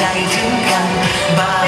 ใจถึงกันบา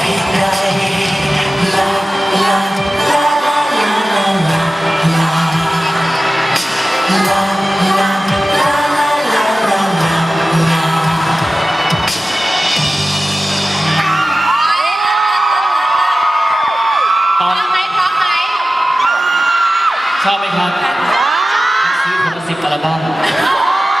คนละสิบอัลบั้ม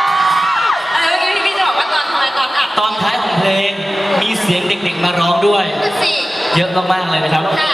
เออเมื่อกี้พี่พี่จะบอกว่าตอนทำไมตอนอัดตอนท้ายของเพลงมีเสียงเด็กๆมาร้องด้วย นั่นสิเยอะมากๆเลยนะครับค่ะ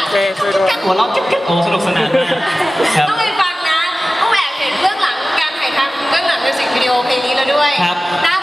หัวเราะกิ๊บๆโอ้สนุกสนานมากครับ ต้องไปฟังนะต้องแอบเห็นเบื้องหลังการถ่ายทำเบื้องหลังมิวสิกวิดีโอเพลงนี้แล้วด้วยครับน่า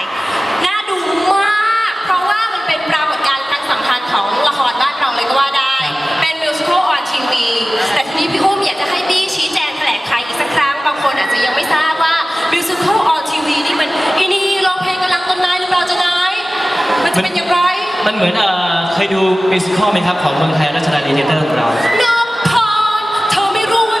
มันจะเป็นอย่างไรมันเหมือนเอ่อเคยดูมิวสิควลไหมครับ ของเมืองไทยรัชดาลีเทเตอร์ของเรานพรเธอไม่รู้ว่า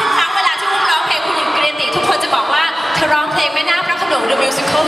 ทุกๆครั้งเวลาที่อุ้มร้องเพลงคุณหญิงกรีนติ ทุกคนจะบอกว่าเธอร้องเพลงไม่น่าพระโขนง The Musical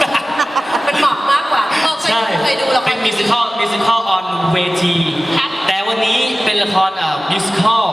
มันเหมาะมากกว่าเออเคยใช่เคยดูละคเป็รนมิวสิควลมิวสิควลออนเวทีครับแต่วันนี้เป็นละครเอ่อมิวสิควล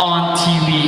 ออนทีวี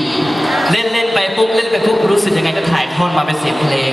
เล่นเล่นไปปุ๊บเล่น ไปปุ๊บรู้สึกยังไงก็ถ่ายทอดมาเป็นเสียงเพลง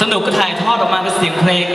สนุกก็ถ่ายทอดออกมาเป็นเสียงเพลง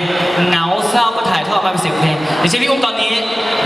เหงาเศร้าก็ถ่ายทอดออกมาเป็นเสียงเพลงเดี๋ยวเช่นพี่อุ้มตอนนี้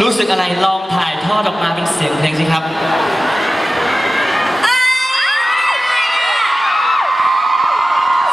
รู้สึกอะไรลองถ่ายทอดออกมาเป็นเสียงเพลงสิครับ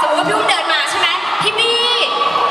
สมมติว่าพี่อุ้มเดินมาใช่ไหมพี่บี้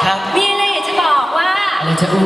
ครับมีอะไรอยากจะบอกว่า อะไรจะอุ้ม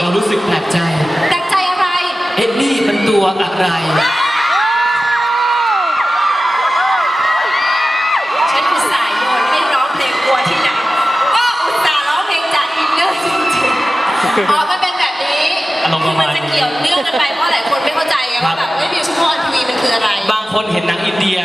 เหรอบี้เรารู้สึกแปลกใจ แปลกใจอะไร เอ็ดนี่มันตัวอะไร ฉันอุตส่าห์โยนให้ร้องเพลงกลัวที่ไหน ก็อุตส่าห์ร้องเพลงจากอินเนอร์จริงๆ อ๋อ มันเป็นแบบนี้อารมณ์คืประมัมาณจะเกี่ยวเนื่องกันไป เพราะหลายคนไม่เข้าใจไงว่าแบบเฮ้ยมิวสิควลทีวีมันคืออะไร บางคนเห็นหนังอินเดีย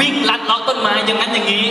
วิ่งลัดเลาะต้นไม้อย่างนั้นอย่างนี้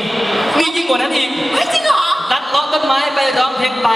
มียิ่งกว่านั้นอีก เฮ้ยจริงเหรอ ลัดเลาะต้นไม้ไปร้องเพลงไป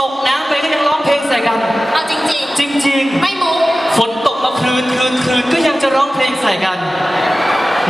ตกน้ำไปก็ยังร้องเพลงใส่กัน เอาจริงจริง ๆ ไม่มุกๆ ฝนตกมาคืนคืนคืนก็ยังจะร้องเพลงใส่กัน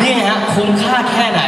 นี่ฮะคุ้มค่าแค่ไหน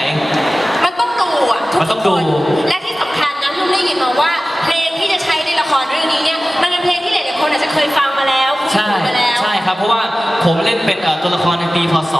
มันต้องดูอะทุกมันต้องดูคนและที่สำคัญนะที่ได้ยินมาว่า เพลงที่จะใช้ในละครเรื่องนี้เนี่ยมันเป็นเพลงที่หลายๆคนอาจจะเคยฟังมาแล้วคุ้นใช่หูมาแล้ว ใช่ครับ เพราะว่าผมเล่นเป็นเอ่อตัวละครในปีพศ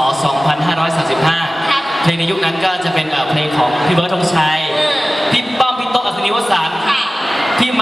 2535ครับเพลงในยุคนั้นก็จะเป็นเอ่อเพลงของพี่เบิร์ดธงชัยอืม พี่ป้อม พี่โต๊ะอัศนีวสันต์ ค่ะ พี่ใ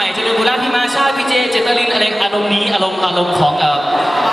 หม่เจริญบุระพี่มาชาพี่เจ เจตลินอะไรอารมณ์นี้อารมณ์อารมณ์ของเอ่อ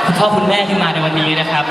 คุณพ่อคุณแม่ที่มาในวันนี้นะครับ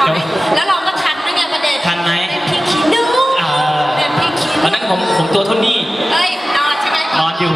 พอไหมแล้วเราก็ทันด้วยไงประเด็นทันไหม เป็นพี่ขี้นูอ่าเป็นพี่ขี้ตอนนั้นผมผมตัวเท่านี้ เอ้ยนอนใช่ไหมนอนอยู่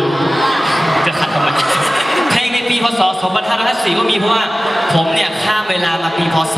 จะขัดทำไมเพลงในปีพศ 2554ก็มีเพราะว่า ผมเนี่ยข้ามเวลามาปีพศ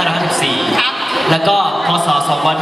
2554ครับ แล้วก็พศ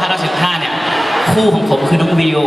2515เนี่ย คู่ของผมคือน้องวิว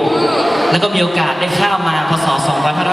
แล้วก็มีโอกาสได้ข้ามมาพศ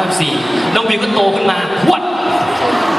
2554 น้องวิวก็โตขึ้นมาพวด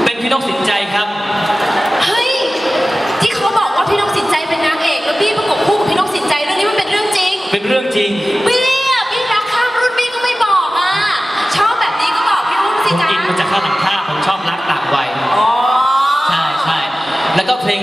เป็นพี่น้องสินใจครับ เฮ้ย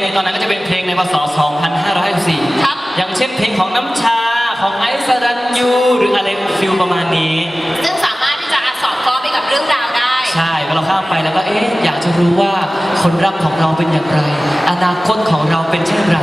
ในตอนนั้นก็จะเป็นเพลงในพศ 2554ครับ อย่างเช่นเพลงของน้ำชาของไอซ์สรันยูหรืออะไรฟิลประมาณนี้ ซึ่งสามารถที่จะสอดคล้องไปกับเรื่องราวได้ ใช่พอเราข้ามไปแล้วก็เอ๊ะอยากจะรู้ว่าคนรักของเราเป็นอย่างไร อนาคตของเราเป็นเช่นไร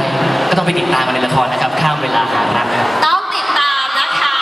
ก็ต้องไปติดตามกันในละครนะครับ ข้ามเวลาหารักครับ ต้องติดตามนะคะ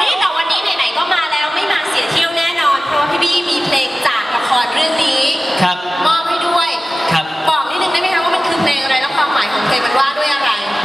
นี่แต่วันนี้ไหนๆก็มาแล้วไม่มาเสียเที่ยวแน่นอน เพราะว่าพี่บี้มีเพลงจากละครเรื่องนี้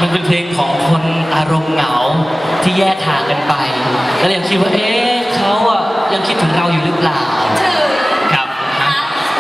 มันเป็นเพลงของคนอารมณ์เหงาที่แยกทางกันไป แล้วยังคิดว่าเอ๊ะเขาอะยังคิดถึงเราอยู่หรือเปล่าถึงครับฮะ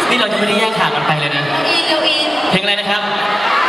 นี่เราจะไม่ได้แยกทางกันไปเลยนะ อินเร็วอิน เพลงอะไรนะครับ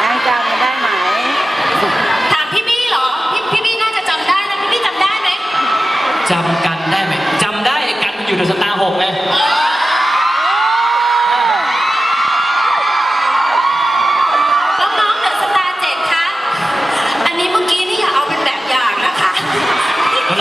ยังจำได้ไหม ถามพี่บี้เหรอ พี่พี่บี้น่าจะจำได้นะพี่บี้จำได้ไหม จำกัน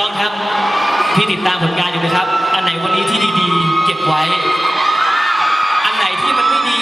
องๆครับ ที่ติดตามผลงานอยู่นะครับ อันไหนวันนี้ที่ดีๆ เก็บไว้ อันไหนที่มันไม่ดี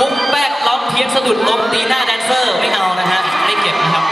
มุกแป๊กล้อมเทียนสะดุดล้มตีหน้าแดนเซอร์ไม่เอานะฮะไม่เก็บนะครับ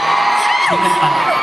ทิ้งกันไป